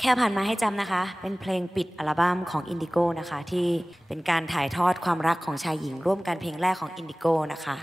แค่ผ่านมาให้จำนะคะ เป็นเพลงปิดอัลบั้มของ Indigo นะคะ ที่เป็นการถ่ายทอดความรักของชายหญิง ร่วมกันเพลงแรกของ Indigo นะคะ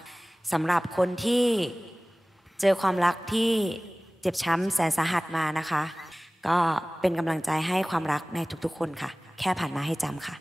สำหรับคนที่เจอความรักที่เจ็บช้ำแสนสาหัสมานะคะ ก็เป็นกำลังใจให้ความรักในทุกๆ คนค่ะ แค่ผ่านมาให้จำค่ะ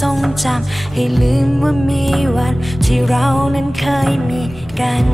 ทรงจำให้ลืมว่ามีวันที่เรานั้นเคยมีกัน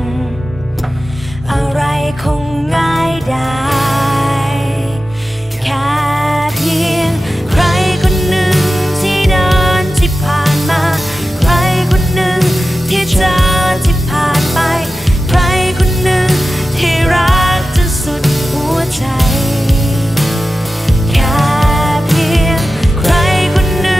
อะไรคงง่ายได้แ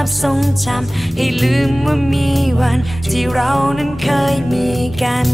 าพทรงจำให้ลืมว่ามีวัน ที่เรานั้นเคยมีกัน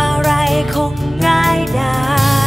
อะไรคงง่ายได้